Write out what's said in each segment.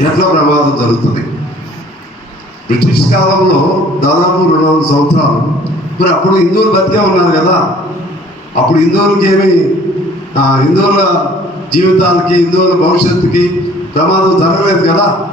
ఎట్లా ప్రమాదం జరుగుతుంది? బ్రిటిష్ కాలంలో దాదాపు రెండు వందల సంవత్సరాలు. మరి అప్పుడు హిందువులు బతికే ఉన్నారు కదా. అప్పుడు హిందువులకి ఏమి హిందువుల జీవితాలకి హిందువుల భవిష్యత్తుకి ప్రమాదం జరగలేదు కదా.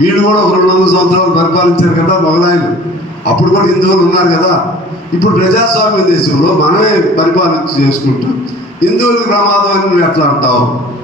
వీళ్ళు కూడా ఒక రెండు వందల సంవత్సరాలు పరిపాలించారు కదా మొగలాయిలు అప్పుడు కూడా హిందువులు ఉన్నారు కదా. ఇప్పుడు ప్రజాస్వామ్య దేశంలో మనమే పరిపాలన చేసుకుంటాం. హిందువులకు ప్రమాదం అని నువ్వు ఎట్లా అంటావు?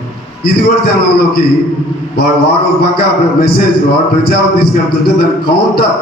ఇది కూడా జనంలోకి వాడు వాడు ఒక పక్క మెసేజ్ వాడు ప్రచారం తీసుకెళ్తుంటే దాని కౌంటర్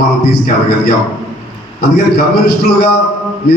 మనం తీసుకెళ్ళగలిగాం. అందుకని కమ్యూనిస్టులుగా మీ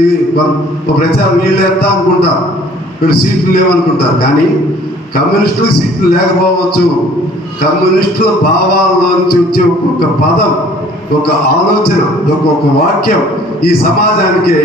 ఒక ప్రచారం వీళ్ళు ఎత్తా అనుకుంటారు. వీళ్ళు సీట్లు లేవనుకుంటారు. కానీ కమ్యూనిస్టులకు సీట్లు లేకపోవచ్చు. కమ్యూనిస్టుల భావాల్లో నుంచి వచ్చే ఒక్కొక్క పదం ఒక ఆలోచన ఒక్కొక్క వాక్యం ఈ సమాజానికి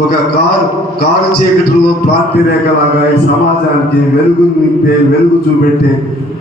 ఒక కారు కారు చీకటిలో ప్రాంతి రేఖలాగా ఈ సమాజానికి వెలుగు నింపే వెలుగు చూపెట్టే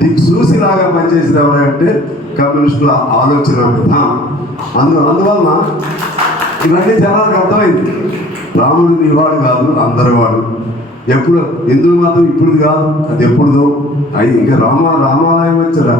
దిక్కు చూసిలాగా అంటే ఎవరంటే కమ్యూనిస్టుల ఆలోచన విధానం. అందు అందువలన ఇవన్నీ జనాలకు అర్థమైంది. రాముడు వాడు కాదు అందరి వాడు. ఎప్పుడు హిందూ మతం ఇప్పుడు కాదు అది ఎప్పుడుదో. అది ఇంకా రామ రామాలయం వచ్చారా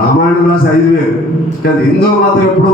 రామాయణం రాసి ఐదు వేలు. కానీ హిందూ మతం ఎప్పుడు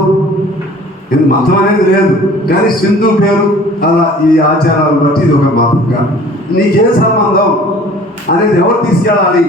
ఇది మతం అనేది లేదు. కానీ సింధు పేరు అలా ఈ ఆచారాలు బట్టి ఇది ఒక మతంగా. నీకే సంబంధం అనేది ఎవరు తీసుకెళ్ళాలి?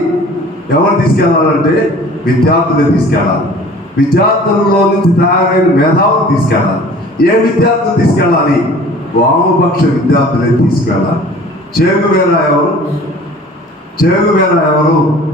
ఎవరు తీసుకెళ్ళాలంటే విద్యార్థులే తీసుకెళ్ళాలి. విద్యార్థులలో నుంచి తయారైన మేధావులు తీసుకెళ్ళాలి. ఏ విద్యార్థులు తీసుకెళ్ళాలి? వామపక్ష విద్యార్థులే తీసుకెళ్ళాలి. చేగువేర ఎవరు? చేగు వేళ ఎవరు?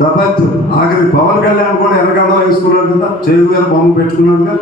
ప్రపంచం ఆఖరి పవన్ కళ్యాణ్ కూడా వెనకాల వేసుకున్నాడు కదా చేగు చేగువేర బొమ్మ పెట్టుకున్నాడు కదా.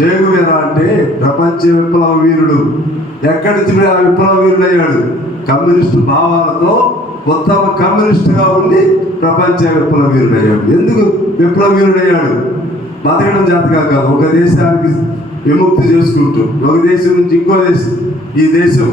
చేగువేర అంటే ప్రపంచ విప్లవ వీరుడు ఎక్కడి నుంచి ఆ విప్లవ వీరుడు అయ్యాడు కమ్యూనిస్టు భావాలతో మొత్తం కమ్యూనిస్టుగా ఉండి ప్రపంచ విప్లవీరుడు అయ్యాడు ఎందుకు విప్లవ అయ్యాడు బతకడం జాతగా కాదు ఒక దేశానికి విముక్తి చేసుకుంటూ ఒక దేశం నుంచి ఇంకో దేశం ఈ దేశం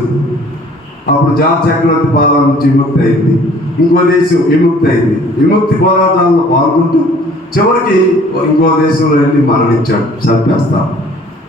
అప్పుడు జాతి చక్రవర్తి పాలన నుంచి విముక్తి అయింది. ఇంకో దేశం విముక్తి అయింది. విముక్తి పోరాటాల్లో పాల్గొంటూ చివరికి ఇంకో దేశంలో వెళ్ళి మరణించాడు చంపేస్తాం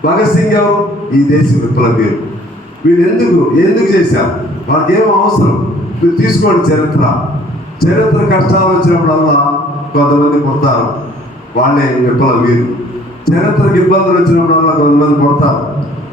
భగత్ సింగ్ ఎవరు? ఈ దేశం విప్లవీరు వీళ్ళు ఎందుకు? ఎందుకు చేశారు వాళ్ళకి ఏం అవసరం? మీరు తీసుకోండి చరిత్ర. చరిత్ర కష్టాలు వచ్చినప్పుడల్లా కొంతమంది కొడతారు వాళ్ళే విప్లవీయులు చరిత్రకు ఇబ్బందులు వచ్చినప్పుడల్లా కొంతమంది కొడతారు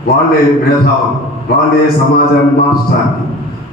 వాళ్ళే మేధావు వాళ్ళే సమాజాన్ని మార్చడానికి.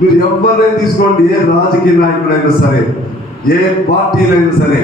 మీరు ఎవరినైనా తీసుకోండి ఏ రాజకీయ నాయకుడైనా సరే ఏ పార్టీలైనా సరే.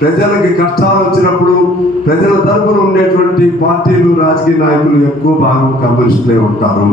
ప్రజలకి కష్టాలు వచ్చినప్పుడు ప్రజల తరపున ఉండేటువంటి పార్టీలు రాజకీయ నాయకులు ఎక్కువ భాగం కమ్యూనిస్టులే ఉంటారు.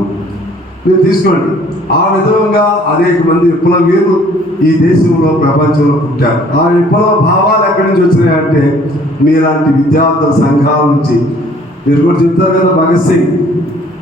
మీరు తీసుకోండి. ఆ విధంగా అనేక మంది విప్లవీరులు ఈ దేశంలో ప్రపంచంలో పుట్టారు. ఆ విప్లవ భావాలు ఎక్కడి నుంచి వచ్చినాయంటే మీలాంటి విద్యార్థుల సంఘాల నుంచి. మీరు కూడా చెప్తారు కదా భగత్ సింగ్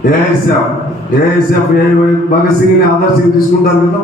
ఏఎస్ఎఫ్ ఏఎస్ఎఫ్ ఏ భగత్ సింగ్ని ఆదర్శంగా తీసుకుంటారు కదా.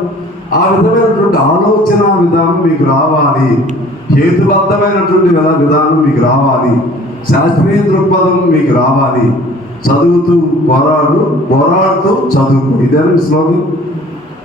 ఆ విధమైనటువంటి ఆలోచన విధానం మీకు రావాలి. హేతుబద్ధమైనటువంటి విధానం మీకు రావాలి. శాస్త్రీయ దృక్పథం మీకు రావాలి. చదువుతూ పోరాడు పోరాడుతూ చదువు ఇదేనా శ్లోకం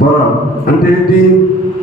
పోరాడు. అంటే ఏంటి?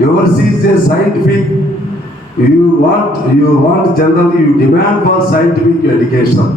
Ever seize a scientific you want you want general you demand for scientific education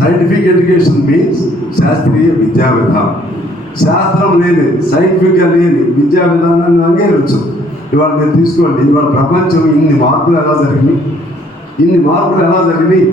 scientific education means శాస్త్రీయ విద్యా విధానం. శాస్త్రం లేని సైంటిఫిక్గా లేని విద్యా విధానాన్ని అంగీకరించు. ఇవాళ మీరు తీసుకోండి. ఇవాళ ప్రపంచం ఇన్ని మార్పులు ఎలా జరిగినాయి? ఇన్ని మార్పులు ఎలా జరిగినాయి?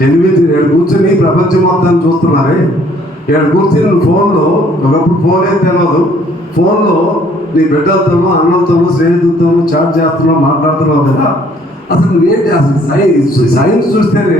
ఎనిమిది ఏడు కూర్చొని ప్రపంచం మొత్తాన్ని చూస్తున్నారే? ఏడు కూర్చొని ఫోన్లో ఒకప్పుడు ఫోన్ ఏం తెలియదు ఫోన్లో నీ బిడ్డలతోనో అన్నంతోనో స్నేహితులతోనో చాట్ చేస్తున్నావు మాట్లాడుతున్నావు కదా. అసలు నువ్వేంటి అసలు సైన్స్ సైన్స్ చూస్తేనే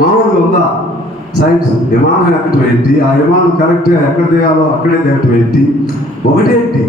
మామూలుగా ఉందా? సైన్స్ విమానం ఎక్కడం ఏంటి? ఆ విమానం కరెక్ట్గా ఎక్కడ దిగాలో అక్కడే దిగటం ఏంటి? ఒకటేంటి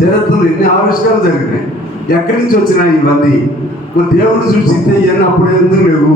చరిత్రలో ఎన్ని ఆవిష్కరణలు జరిగినాయి? ఎక్కడి నుంచి వచ్చినాయి ఇవన్నీ? మరి దేవుడు సృష్టిస్తే ఇవన్నీ అప్పుడు ఎందుకు లేవు?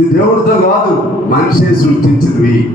ఇది దేవుడితో కాదు మనిషే సృష్టించినవి.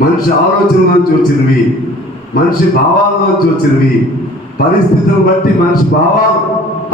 మనిషి ఆలోచనలోంచి వచ్చినవి మనిషి భావాలలోంచి వచ్చినవి పరిస్థితులను బట్టి మనిషి భావాలు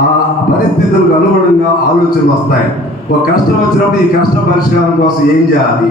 ఆ పరిస్థితులకు అనుగుణంగా ఆలోచనలు వస్తాయి. ఒక కష్టం వచ్చినప్పుడు ఈ కష్ట పరిష్కారం కోసం ఏం చేయాలి?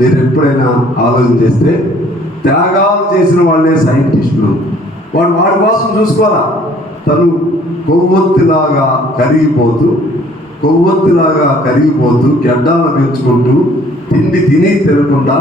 నేను ఎప్పుడైనా ఆలోచన చేస్తే త్యాగాలు చేసిన వాళ్ళే సైంటిస్టులు. వాడు వాడి కోసం చూసుకోవాలా? తను కొవ్వొత్తిలాగా కరిగిపోతూ కొవ్వొత్తిలాగా కరిగిపోతూ గడ్డాలు పెంచుకుంటూ తిండి తిని తినకుండా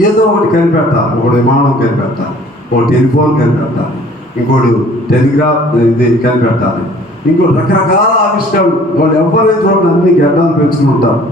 ఏదో ఒకటి కనిపెట్టాలి ఒకటి విమానం కనిపెట్టాలి ఒక టెలిఫోన్ కనిపెట్టాలి ఇంకోటి టెలిగ్రాఫ్ ఇది కనిపెట్టాలి ఇంకో రకరకాల ఆవిష్కరణ వాళ్ళు ఎవరైతే అన్ని గడ్డాలు పెంచుకుంటారు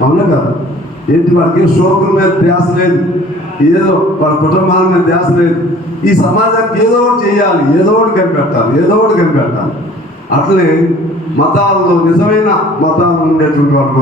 అవునా కదా? ఏంటి వాళ్ళకి షోకుల మీద ధ్యాస లేదు. ఏదో వాళ్ళ కుటుంబాల మీద ధ్యాస లేదు. ఈ సమాజానికి ఏదో ఒకటి చేయాలి. ఏదో ఒకటి కనిపెట్టాలి ఏదో ఒకటి కనిపెట్టాలి అట్లే మతాల్లో నిజమైన మతాలు ఉండేటువంటి వాటి